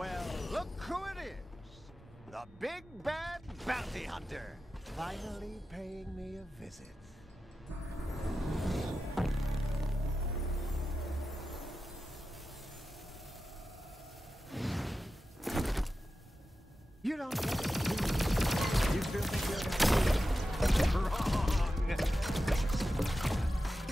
Well, look who it is. The big bad bounty hunter. Finally paying me a visit.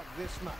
Being a drug this much?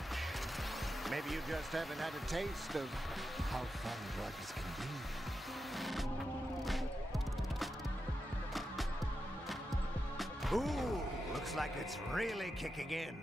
Maybe you just haven't had a taste of how fun drugs can be. Ooh, looks like it's really kicking in.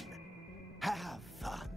Have fun.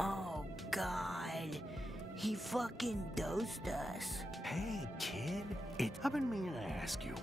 Oh, God. He fucking dosed us. Hey, kid. It, I've been meaning to ask you.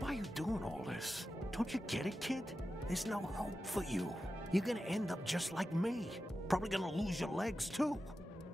Why are you doing all this? Don't you get it, kid? There's no hope for you. You're gonna end up just like me. Probably gonna lose your legs, too.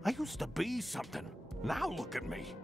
I used to be something. Now look at me.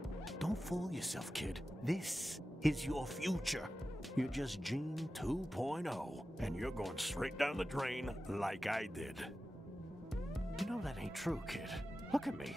Don't fool yourself, kid. This is your future. You're just Gene 2.0, and you're going straight down the drain like I did. You know that ain't true, kid. Look at me.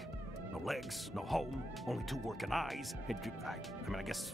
No legs, no home, only two working eyes. And I, I mean, I guess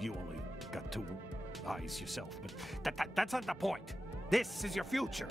you only got two eyes yourself, but that, that, that's not the point. This is your future.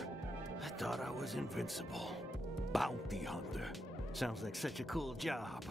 I thought I was invincible. Bounty hunter. Sounds like such a cool job.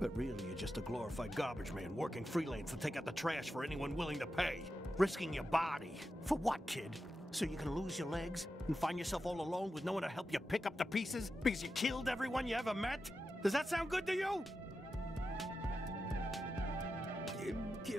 But really, you're just a glorified garbage man working freelance to take out the trash for anyone willing to pay. Risking your body. For what, kid? So you can lose your legs and find yourself all alone with no one to help you pick up the pieces because you killed everyone you ever met? Does that sound good to you?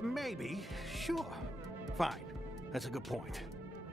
Maybe. Sure. Fine. That's a good point.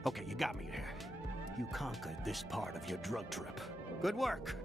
Okay, you got me there. You conquered this part of your drug trip. Good work.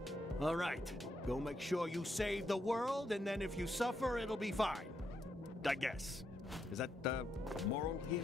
All right. Go make sure you save the world, and then if you suffer, it'll be fine. I guess. Is that the moral here?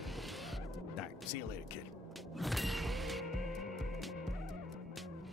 All right. See you later, kid.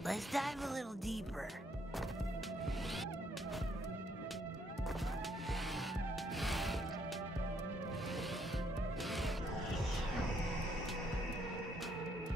Let's dive a little deeper.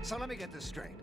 So let me get this straight.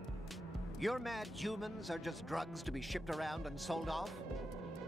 Your mad humans are just drugs to be shipped around and sold off?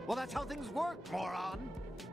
Well, that's how things work, moron.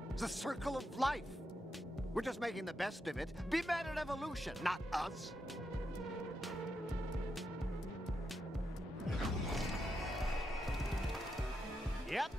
It's a circle of life. We're just making the best of it. Be mad at evolution, not us. Yep,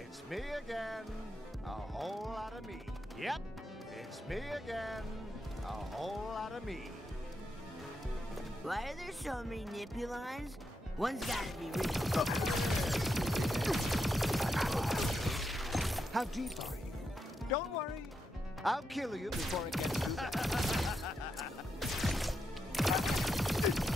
it's me again. A whole lot of me. Yep, it's me again. A whole lot of me. Why are there so many Nipulons? One's gotta be real. How deep are you? Don't worry. I'll kill you before it gets too bad.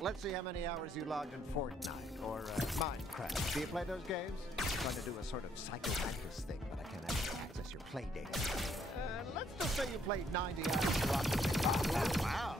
Let's see how many hours you logged in Fortnite or uh, Minecraft. Do you play those games? I'm trying to do a sort of Psycho Mantis thing, but I can't actually access your play data. Uh, let's just say you played 90 hours of Rocket League. Oh, wow.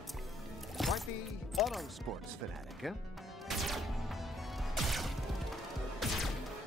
Quite the auto sports fanatic, huh?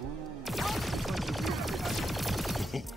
Ooh.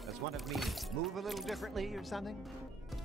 Does one of me move a little differently or something?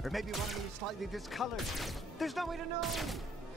Or maybe one of me is slightly discolored? There's no way to know.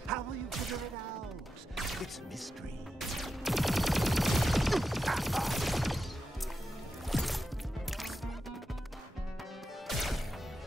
How will you figure it out? It's a mystery.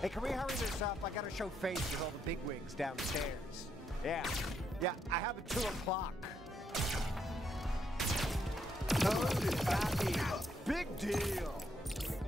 Hey, can we hurry this up? I gotta show face with all the bigwigs downstairs. Yeah, yeah, I have it 2 o'clock. Oh, Bobby, big deal.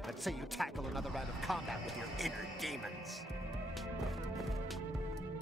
Let's say you tackle another round of combat with your inner demons.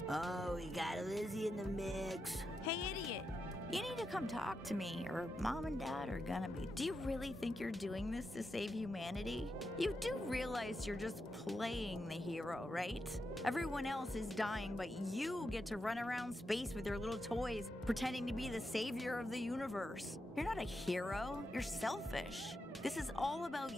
Oh, we got Lizzie in the mix. Hey, idiot. You need to come talk to me, or mom and dad are gonna be. Do you really think you're doing this to save humanity? You do realize you're just playing the hero, right? Everyone else is dying, but you get to run around space with your little toys, pretending to be the savior of the universe. You're not a hero, you're selfish. This is all about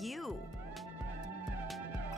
you.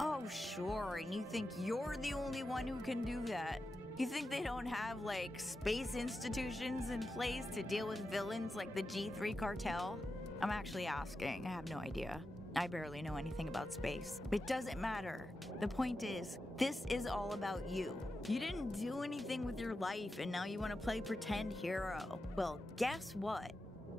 Oh, sure, and you think you're the only one who can do that. You think they don't have like space institutions in place to deal with villains like the G3 cartel? I'm actually asking. I have no idea. I barely know anything about space. It doesn't matter. The point is, this is all about you. You didn't do anything with your life and now you want to play pretend hero. Well, guess what?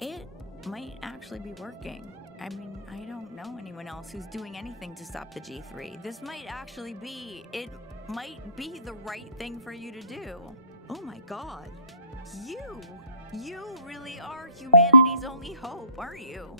It might actually be working. I mean, I don't know anyone else who's doing anything to stop the G3. This might actually be, it might be the right thing for you to do. Oh my god. You! You really are humanity's only hope, aren't you?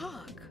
Fuck.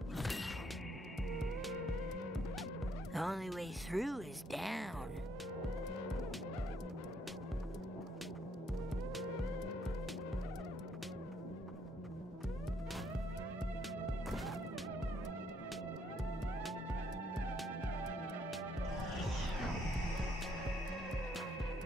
The only way through is down.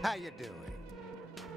How you doing?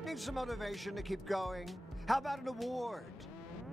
Need some motivation to keep going? How about an award?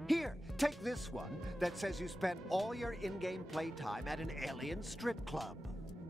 Here, take this one that says you spent all your in-game playtime at an alien strip club.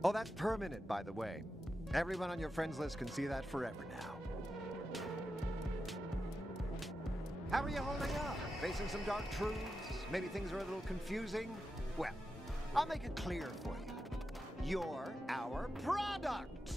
Oh, that's permanent, by the way. Everyone on your friends list can see that forever now. How are you holding up? Facing some dark truths? Maybe things are a little confusing? Well, I'll make it clear for you. You're our product!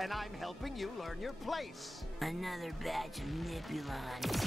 And I'm helping you learn your place. Another batch of Nipulons.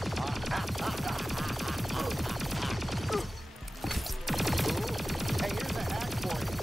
Hey, here's a hack for you.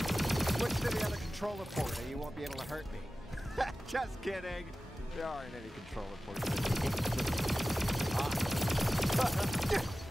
Switch to the other controller port and you won't be able to hurt me. Just kidding. There aren't any controller ports. Ah.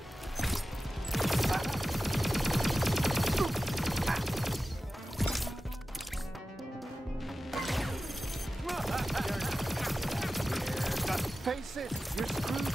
it, you're screwed.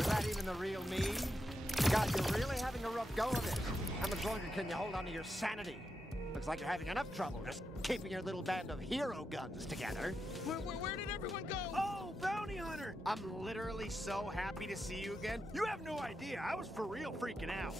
Is that even the real me? God, you're really having a rough go of it. How much longer can you hold on to your sanity? Looks like you're having enough trouble just keeping your little band of hero guns together. Where, where, where did everyone go? Oh, bounty hunter! I'm literally so happy to see you again. You have no idea. I was for real freaking out.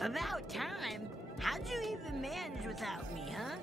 About time. How'd you even manage without me, huh?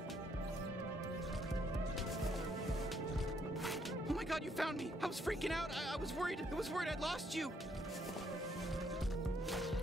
God, you found me! I was freaking out. I, I was worried. I was worried I'd lost you.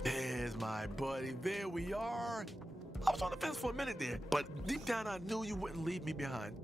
There's my buddy. There we are. I was on the fence for a minute there, but deep down I knew you wouldn't leave me behind.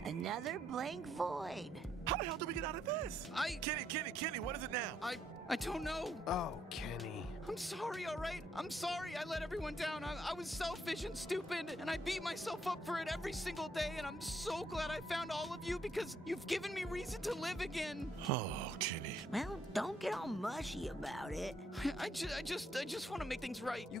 Another blank void. How the hell do we get out of this? I- Kenny, Kenny, Kenny, what is it now? I I don't know. Oh, Kenny. I'm sorry, all right? I'm sorry I let everyone down. I, I was selfish and stupid, and I beat myself up for it every single day, and I'm so glad I found all of you because you've given me reason to live again. Oh, Kenny. Well, don't get all mushy about it. I, ju- I just I just want to make things right. You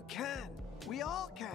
can. We all can.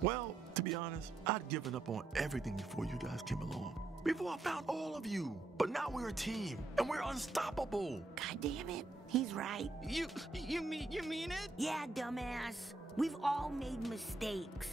Well, to be honest, I'd given up on everything before you guys came along. Before I found all of you. But now we're a team, and we're unstoppable. God damn it. He's right. You you mean you mean it? Yeah, dumbass. We've all made mistakes.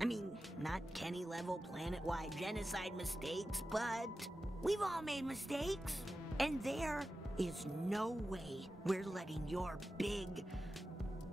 I mean, not Kenny level planet wide genocide mistakes, but we've all made mistakes. And there is no way we're letting your big,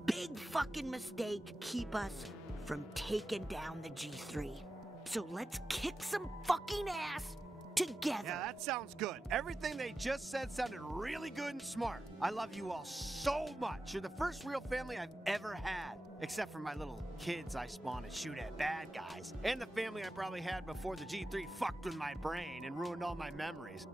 big fucking mistake keep us from taking down the G3. So let's kick some fucking ass together. Yeah, that sounds good. Everything they just said sounded really good and smart. I love you all so much. You're the first real family I've ever had. Except for my little kids I spawn to shoot at bad guys. And the family I probably had before the G3 fucked with my brain and ruined all my memories.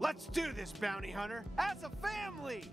Let's do this, bounty hunter, as a family!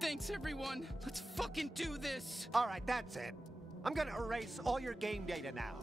Thanks everyone. Let's fucking do this. All right, that's it. I'm gonna erase all your game data now.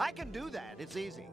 I can do that, it's easy.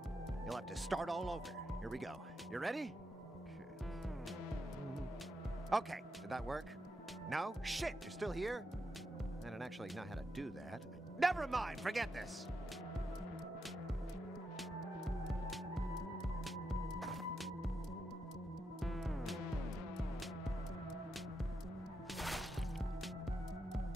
You'll have to start all over. Here we go. You ready? Okay, did that work? No? Shit, you're still here? I don't actually know how to do that. Never mind, forget this.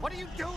What are you doing?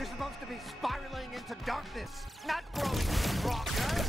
You're supposed to be spiraling into darkness, not growing stronger.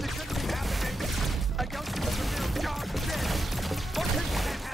This shouldn't be happening. I don't do some little dark shit. Most people can't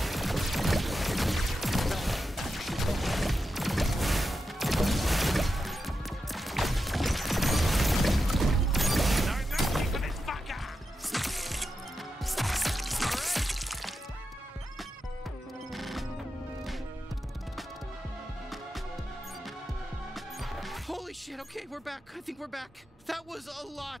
shit, okay, we're back. I think we're back. That was a lot.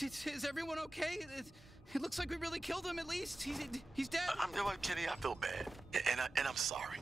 Is, is everyone okay? It, it looks like we really killed him at least. He's, he's dead. I'm well, Kenny. I feel bad, and I, and I'm sorry.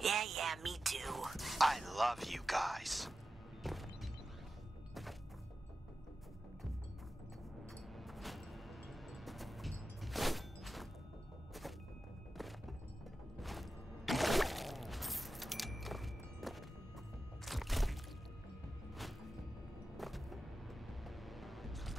Yeah, yeah, me too. I love you guys.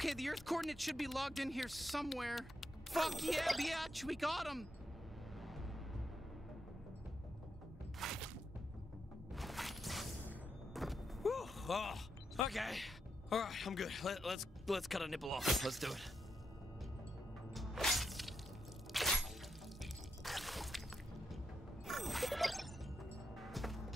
Okay, the Earth coordinates should be logged in here somewhere. Fuck yeah, biatch, we got him. Oh, okay. All right, I'm good. Let, let's let's cut a nipple off. Let's do it.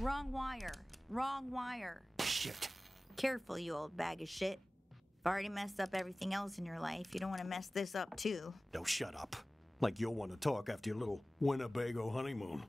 Wrong wire. Wrong wire. Shit. Careful, you old bag of shit. You've already messed up everything else in your life. You don't want to mess this up too. Now shut up. Like you'll want to talk after your little Winnebago honeymoon.